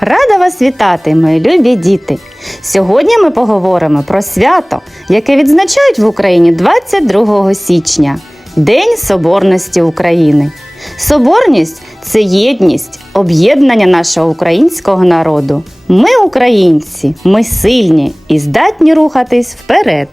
Рада вас вітати, мої любі діти! Сьогодні ми поговоримо про свято, яке відзначають в Україні 22 січня День Соборності України. Соборність це єдність, об'єднання нашого українського народу. Ми українці, ми сильні і здатні рухатись вперед.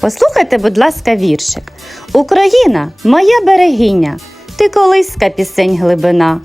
Послухайте, будь ласка, віршик. Україна, моя берегиня, ти колиска пісень глибина.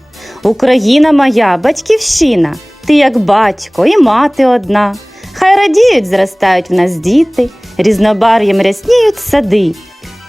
Україна моя, батьківщина, ти як батько і мати одна. Хай радіють, зростають в нас діти, різнобар'ям рясніють сади.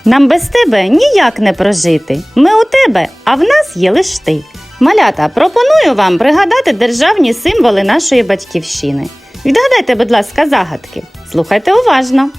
Нам без тебе ніяк не прожити. Ми у тебе, а в нас є лиш ти. Малята, пропоную вам пригадати державні символи нашої батьківщини. Відгадайте, будь ласка, загадки. Слухайте уважно.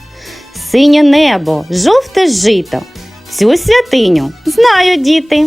Синє небо, жовте жито. Цю святиню знають діти.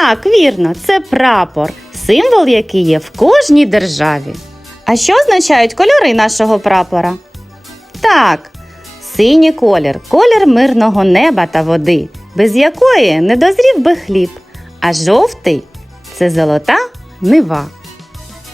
Так, вірно, це прапор, символ, який є в кожній державі. А що означають кольори нашого прапора? Так, синій колір, колір мирного неба та води, без якої не дозрів би хліб, а жовтий це золота нива.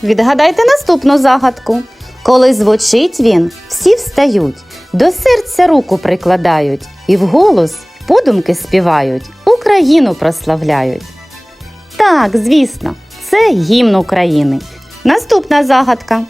Відгадайте наступну загадку. Коли звучить він, всі встають, до серця руку прикладають і вголос подумки співають, Україну прославляють. Так, звісно, це гімн України. Наступна загадка.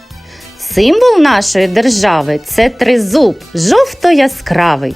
Символ нашої держави це тризуб, жовто яскравий.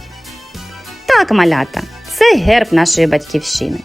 Так, малята, це герб нашої батьківщини.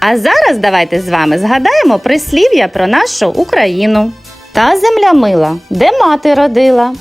А зараз давайте з вами згадаємо прислів'я про нашу Україну. Та земля мила, де мати родила.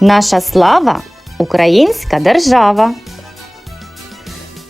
Наша слава українська держава.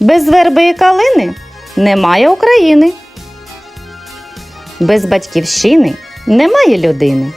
Без верби і калини немає України. Без батьківщини немає людини.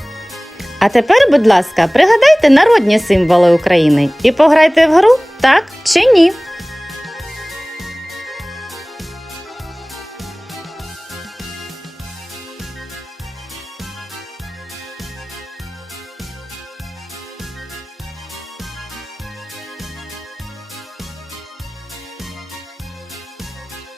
А тепер, будь ласка, пригадайте народні символи України і пограйте в гру так чи ні.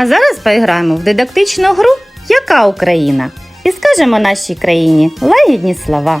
А зараз поіграємо в дидактичну гру Яка Україна? І скажемо нашій країні лагідні слова.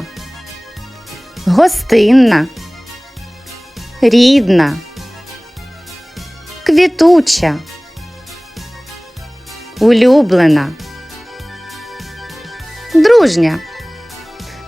Гостинна, рідна, квітуча, улюблена, дружня.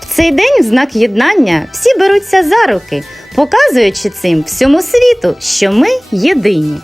В цей день в знак єднання всі беруться за руки, показуючи цим всьому світу, що ми єдині.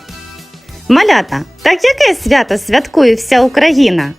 Малята, так яке свято святкує вся Україна?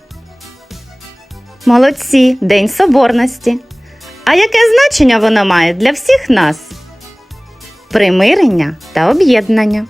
Молодці, День Соборності. А яке значення воно має для всіх нас? Примирення та об'єднання.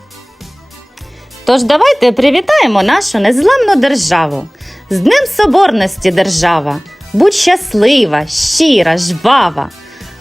Тож давайте привітаємо нашу незламну державу. З Днем Соборності держава. Будь щаслива, щира, жвава.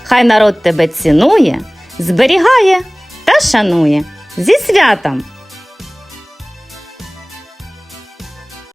Хай народ тебе цінує, зберігає та шанує. Зі святом!